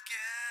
skin.